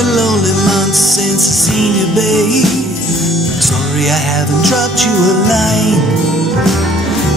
Seven lonely months since I seen you, babe. Sorry I haven't dropped you a line.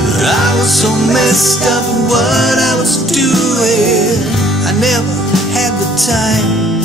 But I was so messed up in what I was doing. I never had the time.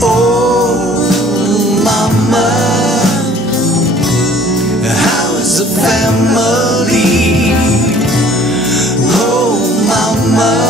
Oh, mama, how is the family? Oh, mama,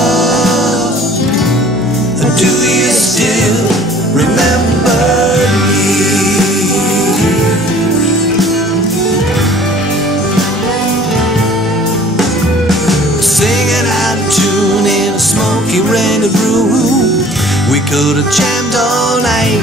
could have jammed all night.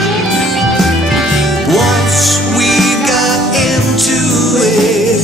Once we got into it,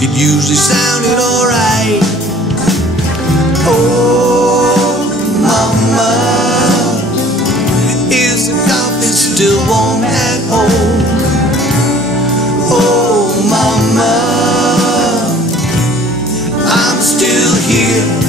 it usually sounded alright. Oh, mama, is the coffee still warm at home? Oh, mama. I'm still here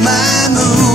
my mood.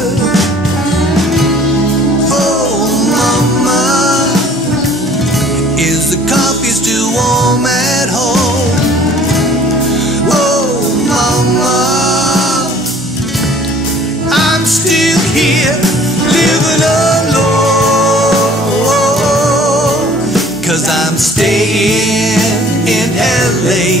day,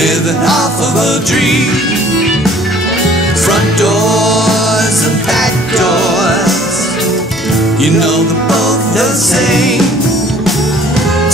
living off of a dream. Front doors and back doors, you know they're both the same.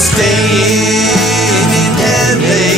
Staying in LA,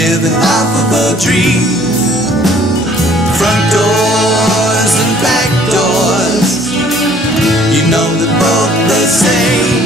living off of a dream. Front doors and back doors, you know they're both the same.